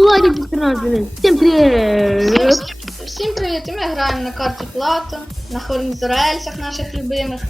Владик 14. Всем привет! Всім, привіт! І Ми граємо на карті Плато, на хорнзорельсах наших любимих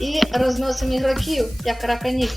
і розносимо ігроків, як раканів.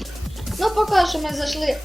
Ну, поки що ми зайшли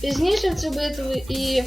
пізніше в цю битву і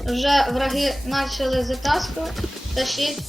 вже враги почали затаску тащити.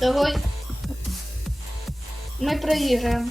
Того ми проіграємо.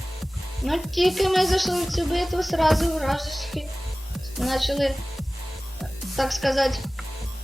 Ну, тільки ми зайшли в цю битву, сразу вражечки почали, так сказати,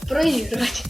проігрувати.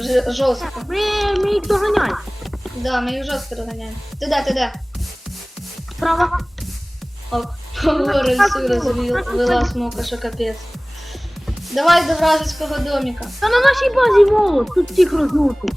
Ж- жорстко. Ми, ми їх доганяємо. Да, ми їх жорстко доганяємо. Ти де, ти де? Справа. О, говорить, всю розвела смока, що капець. Давай до вражеського домика. Та на нашій базі молот, тут всіх рознути.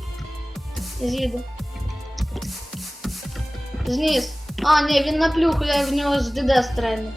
З'їду. Зніс. А, ні, він на плюху, я в нього з ДД стрельну.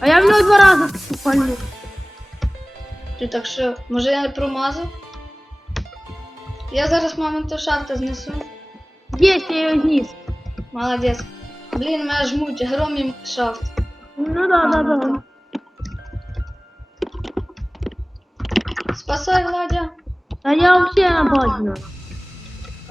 А я в нього два рази пальну. Ти так що, може я не промазав? Я зараз моменту шахта знесу. Єсть, я його зніс. Молодець. Блін, мене жмуть, громім шафт. Ну да, да, да. Спасай, Владя. А я вообще на базі.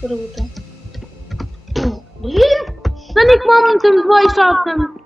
Круто. О, Блін! За них мамонтом два і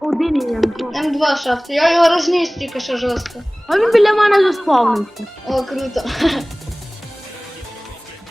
один і я не знаю. М2 шафт. Я його розніс тільки що жорстко. А він біля мене заспавнився. О, круто.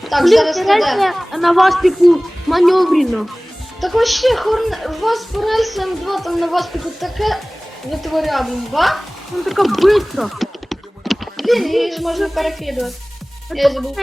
Так, Блін, зараз реально на вас піку маневрено. Так вообще, хорн... вас по рельсу М2 там на вас піку таке витворя, блін, ба? Він така быстро. Блін, її ж можна перекидувати. Я забув.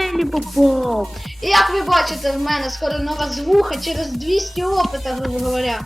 як ви бачите, в мене скоро нова звуха через 200 опита, грубо говоря.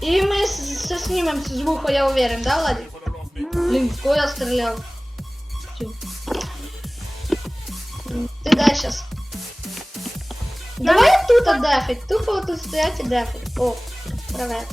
І ми с- знімемо цю звуху, я уверен, да, Владик? Блін, в кого я стріляв? Ти дай щас. Давай тут дефить, тупо тут стоять і дефить. О, привет.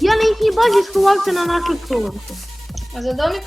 Я на їхній базі сховався на нашу сторону. А за домик?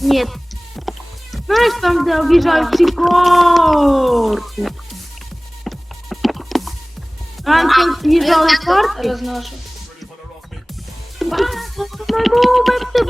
Нет. Знаешь, там, где объезжают всі карти. Раньше съезжали карти. Розношу. Да,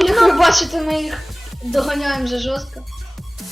Як ви бачите, ми їх доганяємо вже жорстко.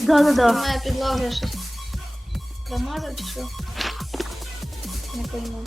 да, да. Моя підлога щось. Промазав чи що? Не пойму.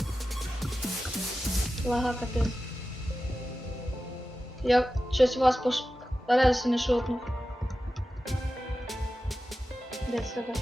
Лага капець. Я щось вас пош... рельси не шотнув. Де себе?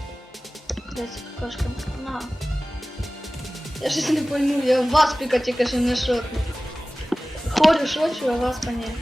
Де ця какашка? На. Я щось не пойму, я вас піка тільки що не шотнув. Хорю шочу, а вас по ній.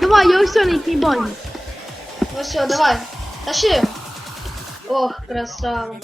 Давай, я все їхній базі. Ну все, давай. Тащи. Ох, красава.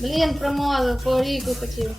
Блін, промазав, по ріку хотів.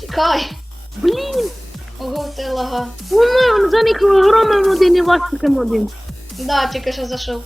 Тікай. Блін, Ого, ти лага. воно за них громом один і вас таким один. Да, тільки що зайшов.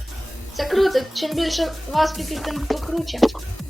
Це круто, чим більше вас піків, тим покруче.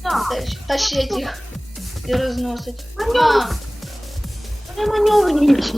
Да. Тащ- Тащить їх і розносить. А, Вони маневрніші.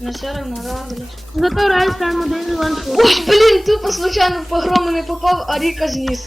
ну все равно радуєш. Зато рейс там один і. Ой, блін, тупо случайно в погрому не попав, а Ріка зніс.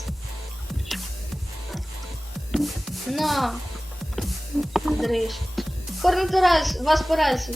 На. Дрищ. Хорнетерайс, вас по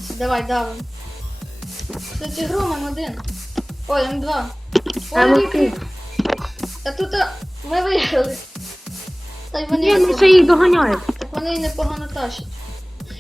давай, давай. Кстати, громом один. Ой, М2. М1. Ой, Ріка. Та тут а, ми виграли. Та й вони, Ні, ми ще їх доганяють. так вони і непогано тащать.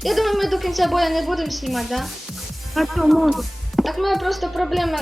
Я думаю, ми до кінця боя не будемо знімати, да? А що можу? Так в мене просто проблема.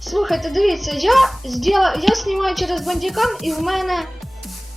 Слухайте, дивіться, я зділа... я знімаю через бандікам і в мене,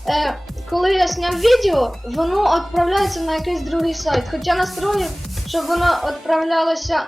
е, коли я зняв відео, воно відправляється на якийсь другий сайт. Хоча настроїв, щоб воно відправлялося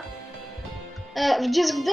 е, в диск D,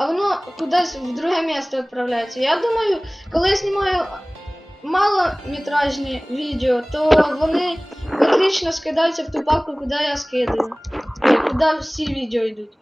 а воно кудись в друге місце відправляється. Я думаю, коли я знімаю малометражні відео, то вони отлично скидаються в ту папку, куди я скидаю. Куди всі відео йдуть.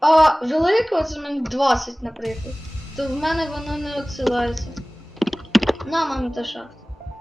А великого це в мене 20, наприклад. То в мене воно не відсилається. На шахт.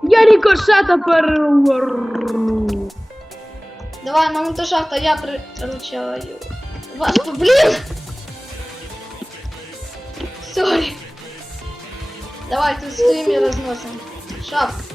Я рикошета переверну. Давай, маму шахт, а я приручаю. Вас блін! Сорі. Давай тут стоїмо і розносимо. Шафт.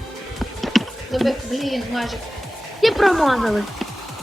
Доби... Блін, майже. Ті промазали.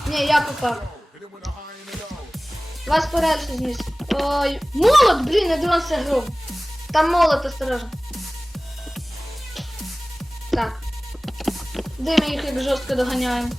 Ні, я попав. Вас по рельсу зніс. Ой, молот, блін, не дивився гру. Там молот, осторожно. Так. Де ми їх як жорстко доганяємо?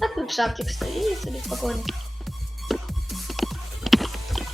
А тут шаптик стоїть собі спокійно.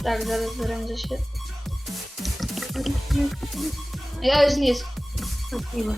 Так, зараз беремо защит. Я зніс. Спасибо.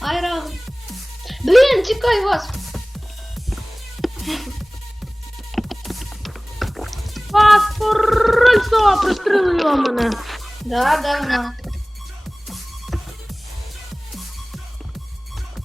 Айра. Блін, тікай вас! Паспорольство прострелило мене. Да, да, вона.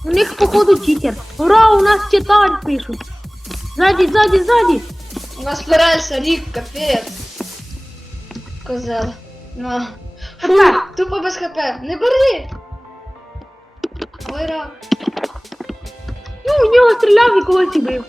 У них походу читер. Ура, у нас читать пишуть. Сзади, сзади, сзади. У нас спирався рік, капець. Козел. На. Фу, тупо без хп. Не бери! Ой, рак. Ну, у нього стріляв і когось бив.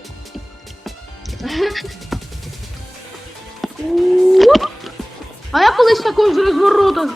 Уп. А я колись також з розворота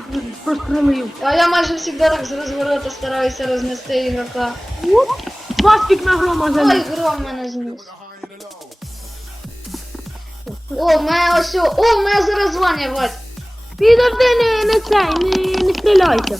прострелив. А я майже завжди так з розворота стараюся рознести ігрока. Уп. Васпік на грома Ой, заліз. гром мене зніс. О, в мене ось, о, в мене зараз звання, Вась. Підожди, не, не цей, не, не стріляйся.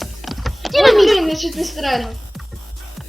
Ой, блін, я чуть не стрельнув.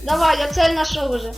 Давай, я цель нашов уже.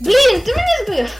Блін, ти мене збив.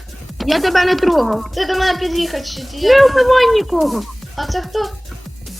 Я тебе не трогав. Ти до мене під'їхати чуть. Не Я... вбивай нікого. А це хто?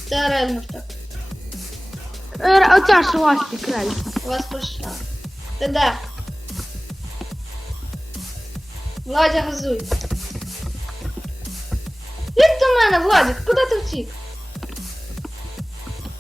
Це реально так. Е, Оця ж Васпік реально. Вас пошла. Ти де? Владя, газуй. Їдь до мене, Владик, куди ти втік?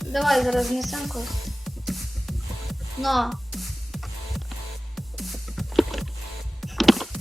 Давай зараз знесем когось. На.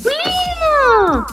Блін!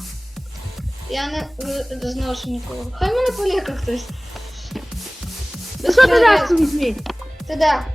Я не е, зношу нікого. Хай мене поліка хтось. Ну що ти дашку візьми? Ти де?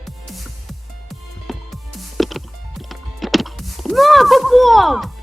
На, попав!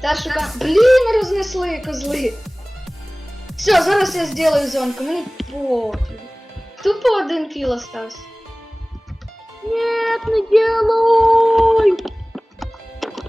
Та шука. Блін, рознесли козли. Все, зараз я зроблю зонку. Мені пофіг. Тупо один кіл остався. Нет, не делай!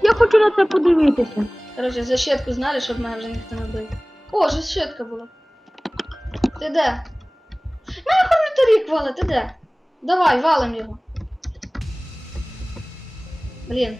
Я хочу на це подивитися. Короче, защитку знали, щоб мене вже ніхто не бив. О, защитка була. Ти де? Мене хорниторік вали, ти де? Давай, валим його. Блін.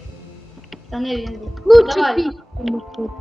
Та не він був. Лучше Давай, пісню.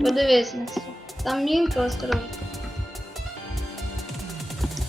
подивись на це. Там мінка осторожно.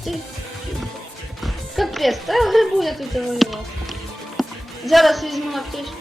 Ти. Капець, та грибу я тут воював. Зараз візьму аптечку.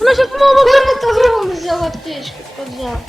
Вона щас мова Коли ти гром взяв аптечку, подзяв.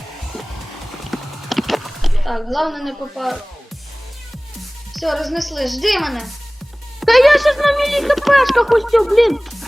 Так, головне не попав. Все, рознесли, жди мене. Та я щас на мілі хпшках ось цю,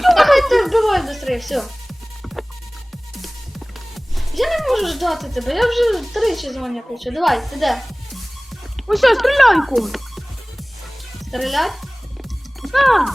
Та хай ти вбивай быстрее, все. Я не можу ждати тебе, я вже тричі дзвоню хочу. Давай, ти де? Ось що, стріляй когось. Стрілять? Так.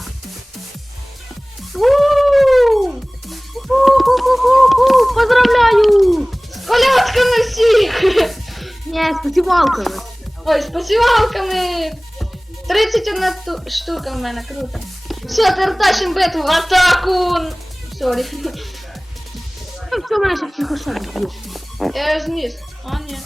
Ууу! Ху-ху-ху-ху-ху. Поздравляю! З колядками всіх! Не, з посівалками. Ой, з посівалками! 31 ту- штука в мене, круто. Все, тепер тащим битву в атаку! Сорі. Так що в мене ще всіх ошибок є. Я його зніс. А, ні.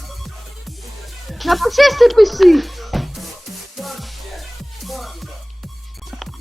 Напиши писи.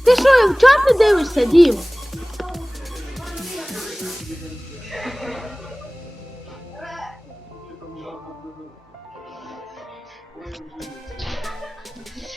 Ти що, в чат не дивишся, Дім?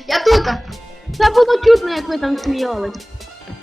Я тут! Це було чутно, як ви там сміялись.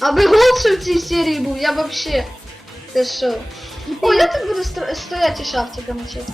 Аби гол ще в цій серії був, я б вообще. Ти що? О, я тут буду стро- стояти і шафтиками чити.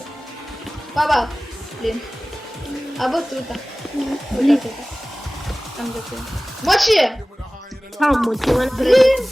Баба. Блін. Або тут. Блін. Тут. Там де ти. Мочи! Там мочі, мене Блін!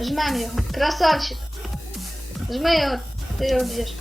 Жмем його. Красавчик. Жми його, ти його б'єш.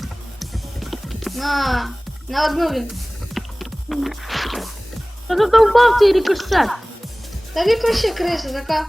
На. На одну він. Та задовбав цей рикошет. Та віка ще криса така.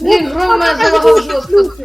Блін, гром мене залагав жорстко.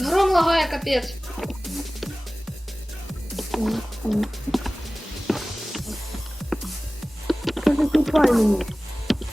Гром лагає капець. Це закупай мені.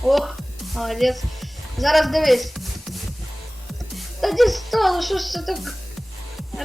Ох, молодець. Зараз дивись. Та дістало, що ж це так.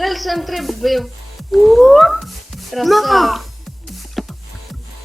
Рельс М3 вбив. О, Красава.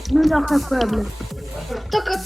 ну я хп, блін. Так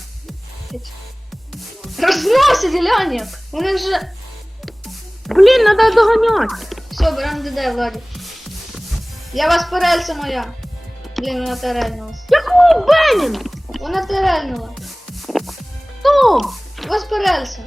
глянь як. Вони вже... Блін, надо доганяти. Все, берем ДД, Владі. Я вас по моя. Блін, вона терельнулась. Якого Бенін? Вона терельнула. Хто? Вас по рельсу.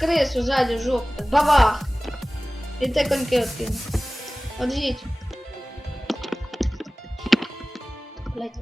Крису ззаді, жопу. так, Бабах. І те коньки откину. Одвіть. Блять.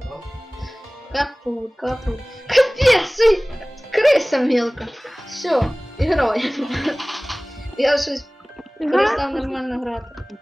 Капут, капут. Капець! і Криса мелка. Все, герой. Я щось перестав нормально грати.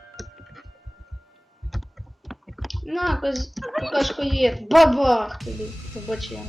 На, коз... какашко є. Бабах тобі, побачимо.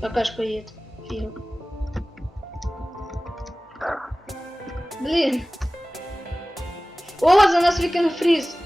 Какашко є. Фіг. Блін. О, за нас вікенд фріз.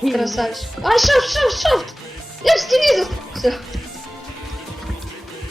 Красавчик. А, шафт, шафт, шафт! Я в стене за... Все.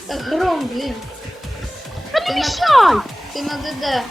Гром, блін. Та не мішай. Ти на ДД.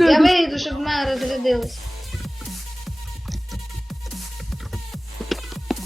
Я вийду, щоб в мене розрядилось.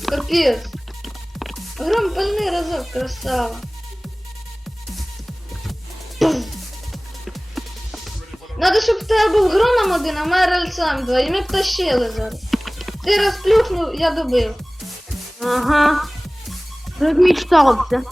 Капець. Гром пальний разок, красава. Надо, щоб в тебе був громом один, а мене рельсам два, і ми б тащили зараз. Ти розплюхнув, я добив. Ага. Розмічтався.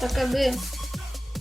Так аби.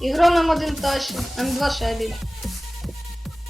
І громом один тащить, М2 ще більше.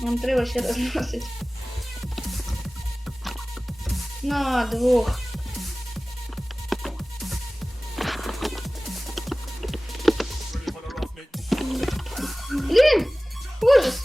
М3 вообще розносить. На, двох. Блін! Ужас!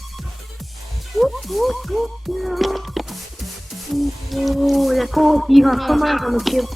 Якого фіга, хто мене замочив?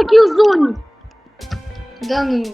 На кілзоні. Да ну.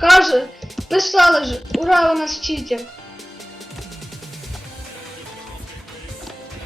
Каже, писали ж, ура, у нас читер.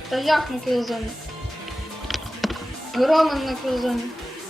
Та як на кілзоні? Громом на кілзоні.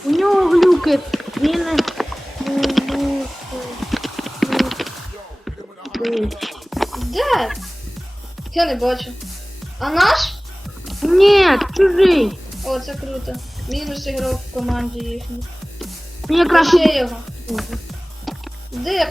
У нього глюки. Він. Де? Я не бачу. А наш? Ні, чужий. О, це круто. Мінус ігрок в команді їхній. Він якраз Ще його. Де як.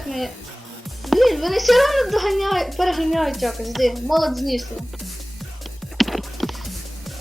Блін, вони все одно доганяють, переганяють якось. Де? Молод знісли.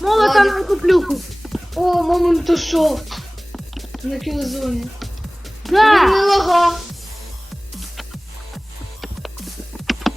молота на куплюху. О, момент ушов. На кілзоні. Він Да. не лага.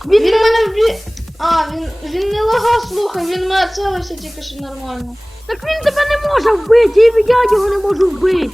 Він Він не... мене вбі... А, він, він не лага, слухай, він мене целився тільки що нормально. Так він тебе не може вбити, і я його не можу вбити.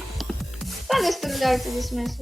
Та не стріляй тоді смисл.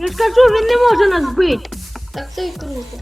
Я ж кажу, він не може нас вбити. Так це і круто.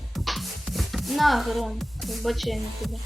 На, гром, вбачення тобі.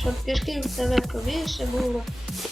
Щоб кишки в тебе побільше було.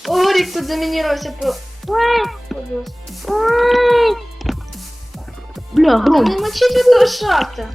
О, Рік тут замінірувався по... Ой, по ой. Бля, Та гром. не від того шахта.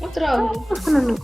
Отравлю. Просто на.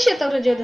Защита вроді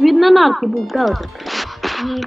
від нанавки був далеко. Ні.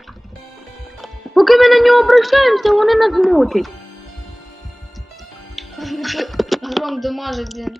Поки ми на нього обращаємося, вони нас мучать. Гром домажить, блін.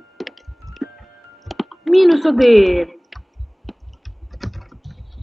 Мінус один.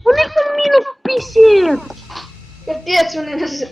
У них там мінус 50. Капець вони нас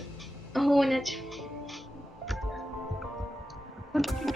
гонять.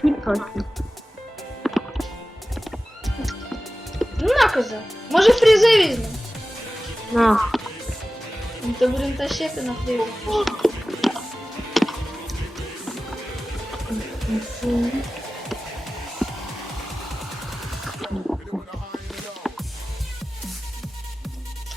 Чуть-чуть Ну на коза. Може фрізи візьмемо? На. Ну, То будемо тащити на фрізи.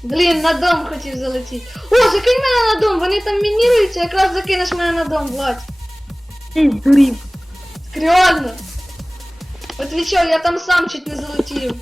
Блін, на дом хотів залетіти. О, закинь мене на дом, вони там мініруються, якраз закинеш мене на дом, Влад. Ти здурів. Реально. Отвічав, я там сам чуть не залетів.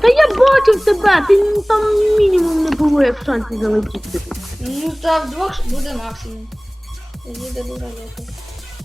Та я бачив тебе, ти там мінімум не було, як шансів залетіти. Ну та вдвох буде максимум. Тоді до дура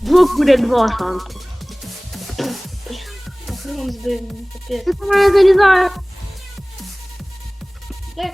Двох буде два шанси. Гром збив мене, капець. Ти до мене залізаєш. Мене.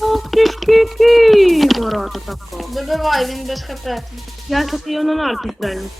Ох ти ж ворота такого. Добивай, він без хп. там. Я щас його на нарки стрельну.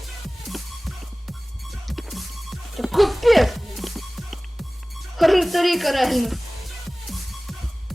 Та капець! Харуторіка реально.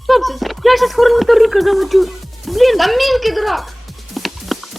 Стоп, я щас Хорнаторика замочу. Блін, Там мінки драк!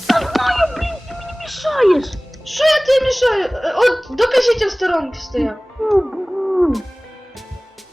та знаю, блін, ти мені мішаєш. Що я тобі мішаю? Е, От, докажіть, я в сторонці стояв. О, блін.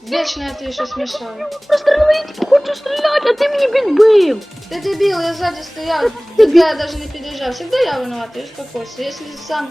Вічно я тобі щось мішаю. Прострелила, я типу хочу стріляти, а ти мені підбив. Ти дебіл, я ззади стояв, до тебе я навіть не під'їжджав. Всегда я винуватий, успокойся. Якщо сам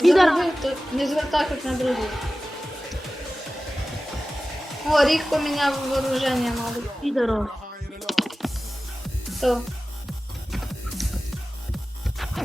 Підар. заробив, то не звертай як на других. О, Рік поміняв вооруження, мабуть. Підорос. Хто?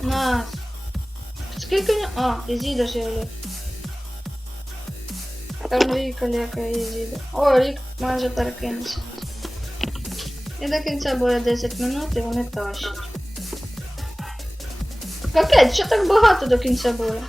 Нас. Скільки нього? А, Ізіда ж я Олег. Там Рік, Олега і Ізіда. О, Рік майже перекинувся. І до кінця буде 10 минут і вони тащать. Капець, що так багато до кінця буде?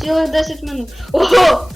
Цілих 10 минут. Ого!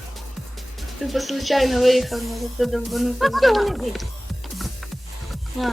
Типа случайно виїхав, може це довбанути. А де вони бить? А.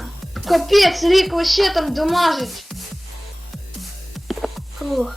Капець, Рік вообще там домажить. Фух.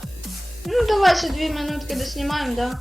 Ну давай ще дві минутки доснімаємо, да?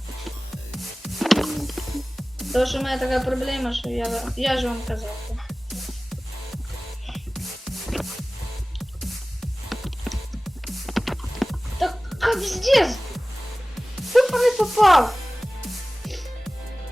Тому що в мене така проблема, що я, я ж вам казав. Так капздец! Тупо не попав!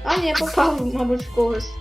А, ні, попав, мабуть, в когось.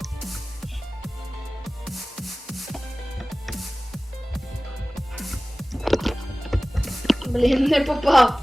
Блін, не попав.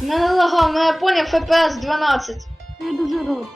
Не налагав, ну я поняв FPS 12. Я дуже рад.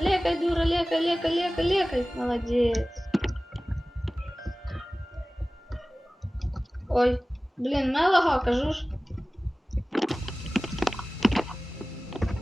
Лекай, дура, лекай, лекай, лекай, лекай. Молодец. Ой, блін, лагав, кажу ж.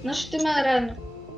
Ну що ти мене реально?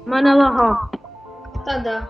Мене лага. Та да.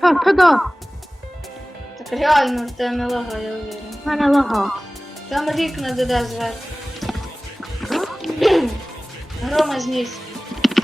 Та, та да. Так реально в тебе лага, я уверен. Мене лага. Там рік на ДД зверху. Грома зніс.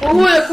Ого, я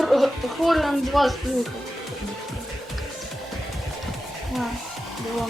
Хоріон 2 сплюхав. А, двом.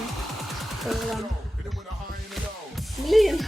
Блін.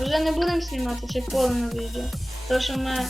Вже не будемо знімати чи повне відео. То що ми...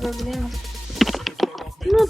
Проблема. Ну,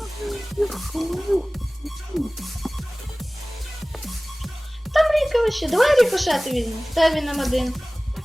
Там Ріка ще. Давай рікошети візьмемо. Тебе він один.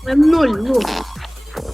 М0, ну.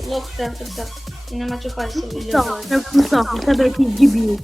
Лох тебе так. І не матюхайся відео. Так, це вкусах, у тебе якийсь дебіл.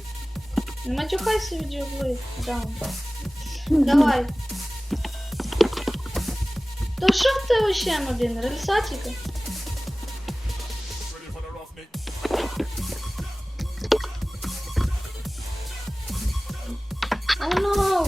Не матюхайся відео Да. Давай. То що тебе ще один? Рельсатіка? Oh no!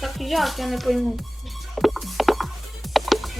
Так як, я не пойму.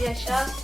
Я щас.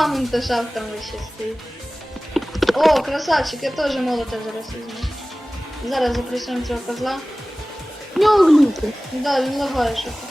Мамонта шав там ще стоїть. О, красавчик, я теж молота зараз візьму. Зараз запресуємо цього козла. В нього. Да, він лагає що то.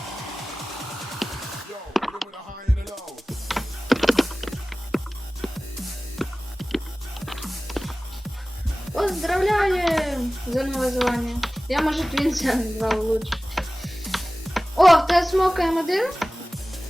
Поздравляем за новое звание. Я, может, Винсент звал лучше. О, ты смог М1?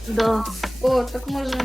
Да. О, так можно...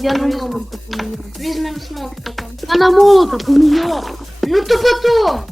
Я на потом молота поміняв. Возьмем смок потом. Я на молота поміняв. Ну то потом!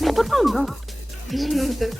Ну потім, да. Ну так.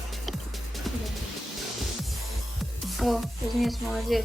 О, Кузнец молодец.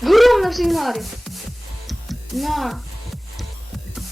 Гром на сигнале. На.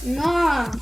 На.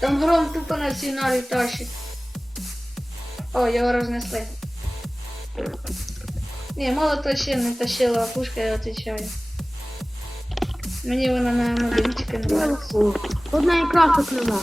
Там гром тупо на сигнале тащит. О, його Не, молот вообще не тащила, пушка я отвечаю. Мені вона на М1 тільки не нравиться. О, Одна красок нема.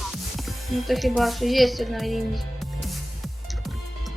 Ну то хіба що є одна інді.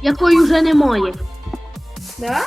Якої вже немає. Да?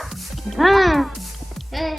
А, Е.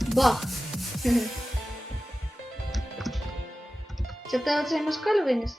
Бах. Це ти оцей москаль виніс?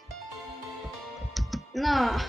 На.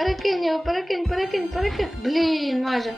Перекинь його, перекинь, перекинь, перекинь. Блін, майже.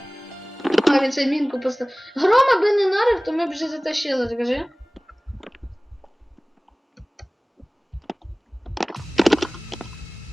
А, він цей мінку поставив. Грома би не нарив, то ми б вже затащили, скажи.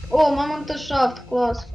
О, мамонтошафт, клас.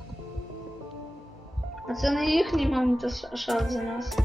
А це не їхній мамонтошафт за нас.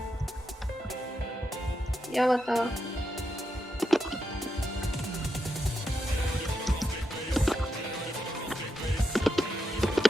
Я в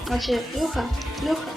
Вообще, плюха, плюха.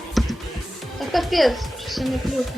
Та капець, що це не плюха.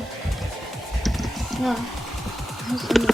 На. Господи.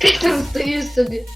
Ти там стоїш собі.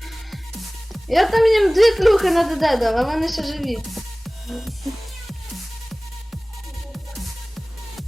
Я там їм дві плюхи на ДД дав, а вони ще живі.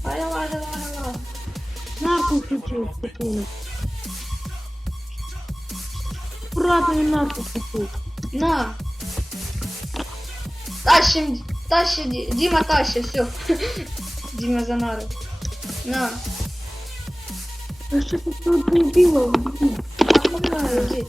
Ай, лай, лай, лай. нарку включив, спокійно. Аккуратно він нарку включив. На. Тащим, тащи, Ди- Дима тащи, все. Дима за нару. На. А що ти тут прибіло? Иди.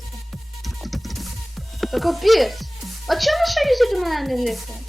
Та капець. А чому ще їздить до мене не лікає?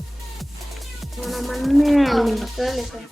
Вона А, мене. вона це лікає.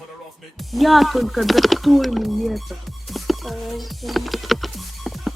Я только достойный этого.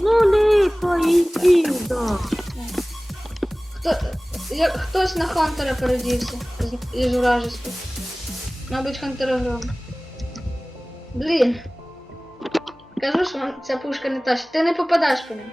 Ну, липа, иди, да. Хто, Я, хтось на Хантера передівся із вражеських. Мабуть, Хантера грав. Блін. Кажу, що вам ця пушка не тащить. Ти не попадаш по ньому.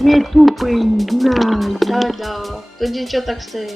Не тупый, знаю. Да-да. Тоді чого так стоїш?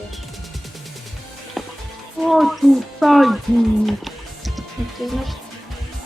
Хочу садик. Ну, Ти знаєш.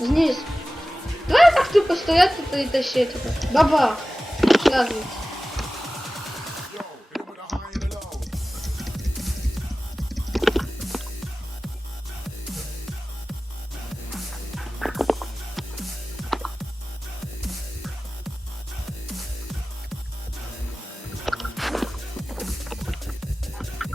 Знизу. Давай так тупо стояти то і тащити. Баба! Шла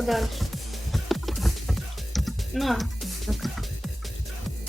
подальше. На.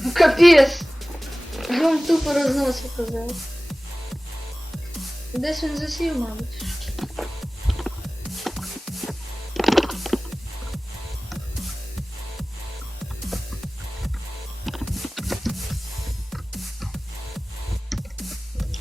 Ну, Капець! Гром тупо розносить казав. Десь він засів, мабуть.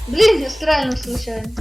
Блин, я стрельнул случайно.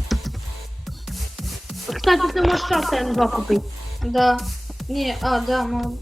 Кстати, ты можешь сейчас М2 купить. Да. Не, а, да, можно.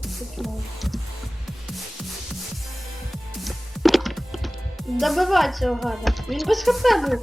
Добивай цього гада. Він без хп був.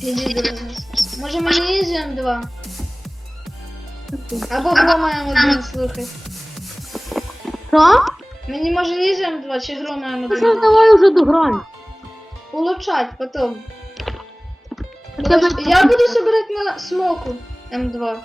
Іди до нас. Може мені ізюм 2? Або громаємо один, слухай. Что? Мені може ізюм 2 чи громаємо Ну что, один? давай уже дограем. Улучшать потом. Я буду собирать на смоку М2.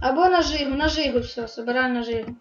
Або на жигу, на жигу все, собирай на жигу.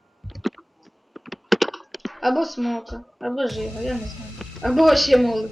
Або смока, або жига, я не знаю. Або ще молот.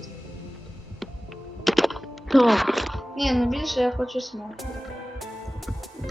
Так. Ні, ну більше я хочу смоку.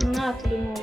На тобі молот.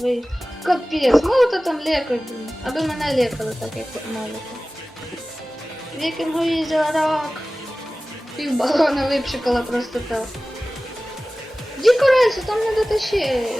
Ви... Капець, молота там лікають, блін. Аби мене лікали так, як молота. Вікінгу рак. Пів балона випшикала просто так. Діко рельси, там не дотащи.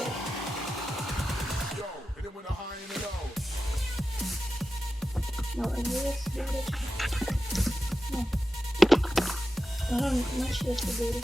Ага, наче я собі.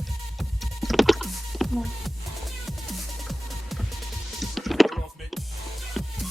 Ну.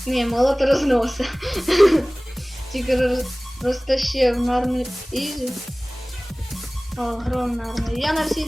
Ні, молот розноса. Тільки роз... розтащив на армію Ізі. О, огромна армія. Я на всій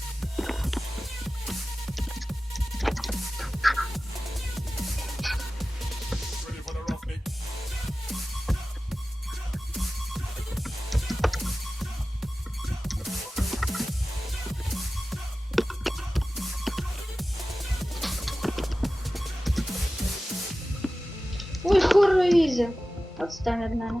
Отстань від мене.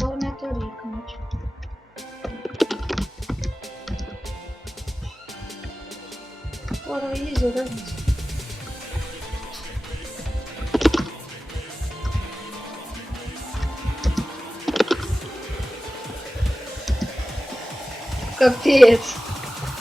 Орнитолікач. Ора ізі, разниця. Капець.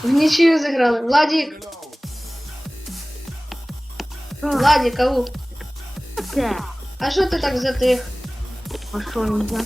В нічию зіграли. Владик, Що Владик, ау. це? А що ти так затих? А що нельзя?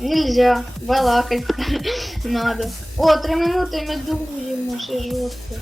Нельзя, балакать надо. О, три минути ми дуємо, ще жорстко.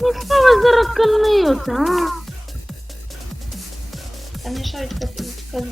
Ну що ви зараканилися, а? Та мішають капець.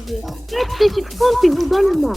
П'ять тисяч фунтів і гуда нема.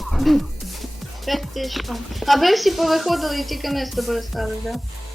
П'ять тисяч там. Аби всі повиходили і тільки ми з тобою стали, да?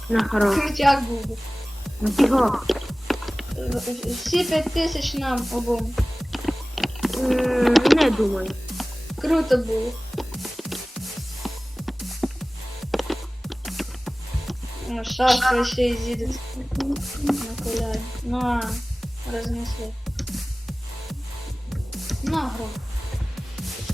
На хорош. Крутяк був. Нафіга? Всі п'ять тисяч нам обом. М, Не думаю. Круто було. Ну, ще й з'їдеться. На коляді. На, рознесли. На, гро.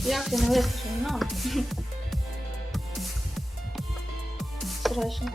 Як ти не вистачив? На. Страшно.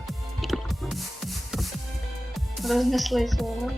Рознесли свого.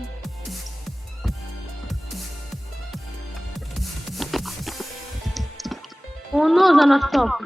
Воно за наставку.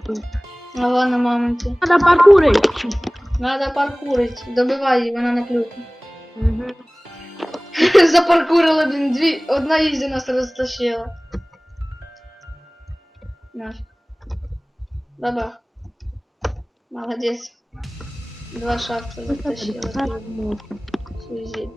Ага, на маменті. Надо покурить. Надо паркурить. Добивай її, вона не клюкне. Угу. Запаркурили, блін, дві. Одна їзді нас розтащила. Наш. Баба. Молодець. Два шахта затащила. Суїзі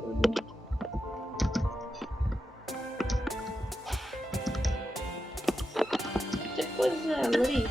одну. Ти козел, лі.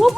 Оп.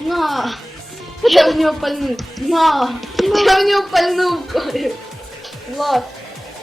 На! Я в нього пальнув. На! Я в нього пальнув, Колю. Влад,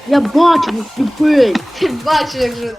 Я бачу, сліпий. ти бачиш, як же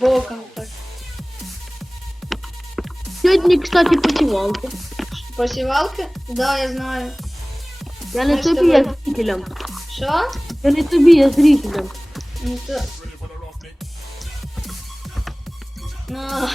боком так. Сьогодні, кстати, посівалки. Посівалки? Да, я знаю. Я не Ми з тобі, тобою- я зрителям. Що? Я не тобі, я зрителям. Ну то... На.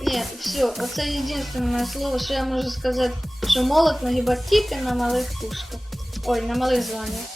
Ні, все, оце єдине моє слово, що я можу сказати, що молот нагибать тільки на малих пушках. Ой, на малих званнях.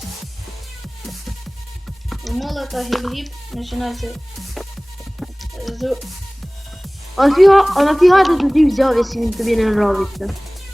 У молота гіп-гіп починається з... А фіга, а нафіга ти тоді взяв, якщо він тобі не нравиться?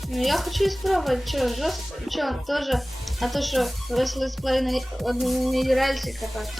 Ну я хочу спробувати, що, жорстко, що, тоже, а то що, весь летсплей на одній рельсі катати.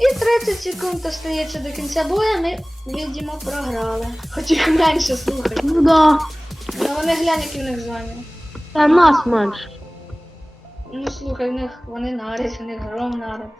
І 30 секунд остається до кінця бою, ми, видимо, програли. Хоч їх менше слухай. Ну да. Ну вони глянь, які в них звання. Та нас менше. Ну слухай, в них вони нарять, в них гром нарять.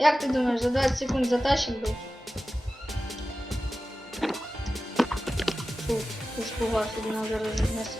Як ти думаєш, за 20 секунд затащим був? Фу, испугався, думав зараз знесе.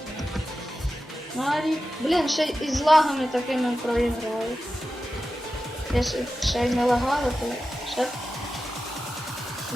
Нарі. Блін, ще із лагами такими проіграли. Я ще, ще й не лагала, то ще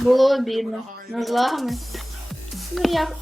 було обідно. Ну з лагами. Ну як.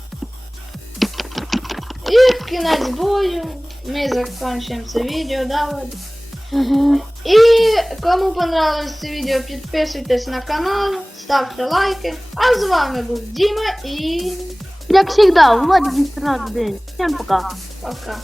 І кінець бою. Ми закінчуємо це відео, да? Угу. І кому понравилось це відео, підписуйтесь на канал, ставте лайки. А з вами був Діма і Як завжди, 13 день. Всем пока. пока.